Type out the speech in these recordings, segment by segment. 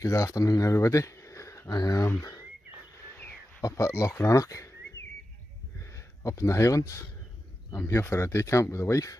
Good afternoon everybody. I am up at Loch Rannoch, up in the Highlands. I'm here for a day camp with the wife.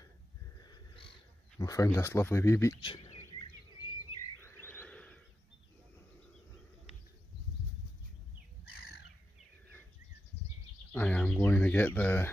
We found this lovely wee beach. I am going to get the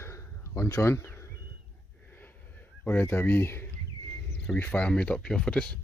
lunch on. Already a wee, a wee fire made up here for this.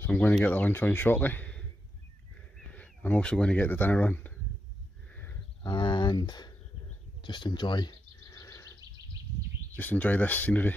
So I'm going to get the lunch on shortly. I'm also going to get the dinner on and just enjoy just enjoy this scenery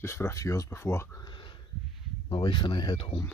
just for a few hours before my wife and I head home.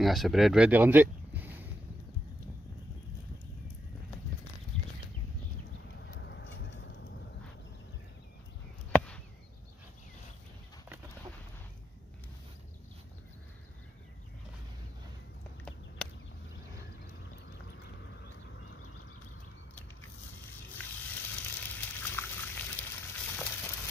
That's the bread ready, Lindsay.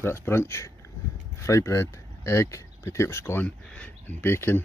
So that's brunch, fried bread, egg, potato scone and bacon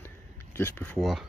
just before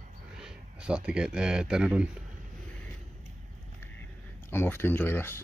I start to get the dinner on. I'm off to enjoy this.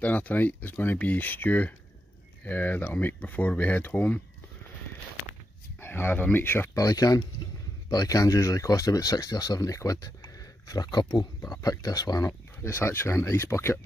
Dinner tonight is going to be stew uh, that I'll make before we head home. I have a makeshift billy can. Billy cans usually cost about 60 or 70 quid for a couple but I picked this one up. It's actually an ice bucket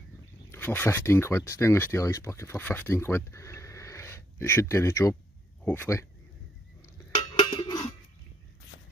for 15 quid, stainless steel ice bucket for 15 quid it should do the job, hopefully.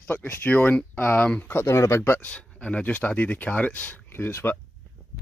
Stuck the stew on, um, cut down all the big bits and I just added the carrots because it's what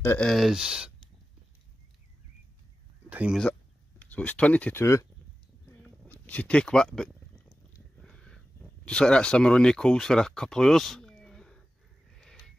it is. What time is it? So it's 20 to 2. You take what, but just let that simmer on the coals for a couple of hours. Yeah.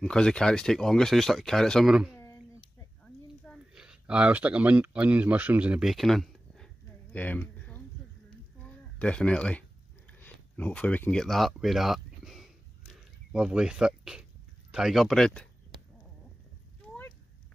And because the carrots take longer, so I just stuck the carrots in with them. Yeah, I'll stick them onions, mushrooms and the bacon in. Um, definitely and hopefully we can get that with that lovely thick tiger bread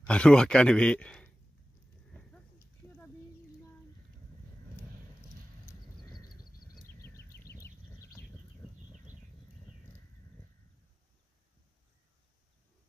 I know I can't wait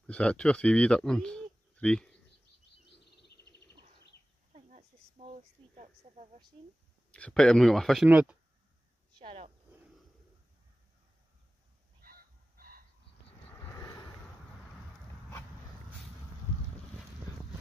Is that two or three wee ducklings? Three. I think that's the smallest wee ducks I've ever seen. It's a pity I've not got my fishing rod. Shut up.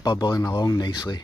Bubbling along nicely.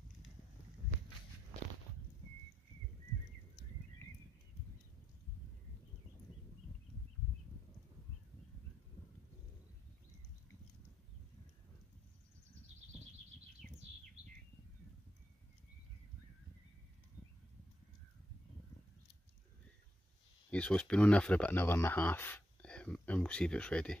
Okay, so it's been on there for about an hour and a half um, and we'll see if it's ready.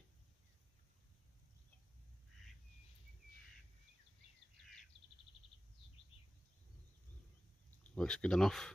Looks good enough.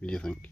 What do you think?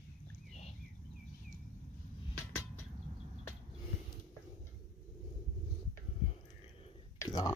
Look at that.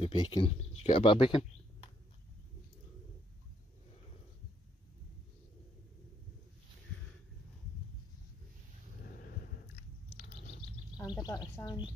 The bacon. Did you get a bit of bacon? And a bit of sand.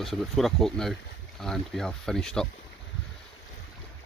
It's about 4 o'clock now and we have finished up.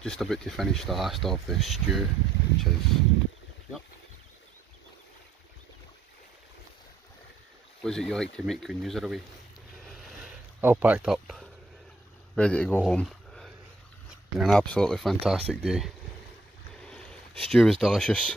Just about to finish the last of the stew, which is, yep. What is it you like to make when you're away? All packed up, ready to go home. It's been an absolutely fantastic day. Stew was delicious.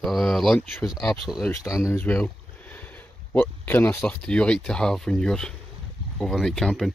The lunch was absolutely outstanding as well. What kind of stuff do you like to have when you're overnight camping?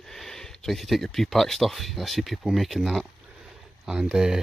Do you to take your pre-packed stuff? I see people making that and uh,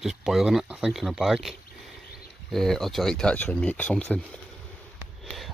just boiling it, I think, in a bag. Uh, or do you like to actually make something?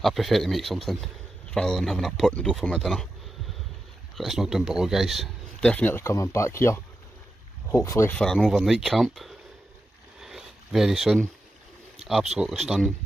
I prefer to make something rather than having a pot noodle for my dinner. Us know down below guys. Definitely coming back here, hopefully for an overnight camp very soon. Absolutely stunning.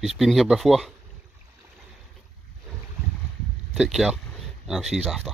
He's been here before. Take care I'll see after.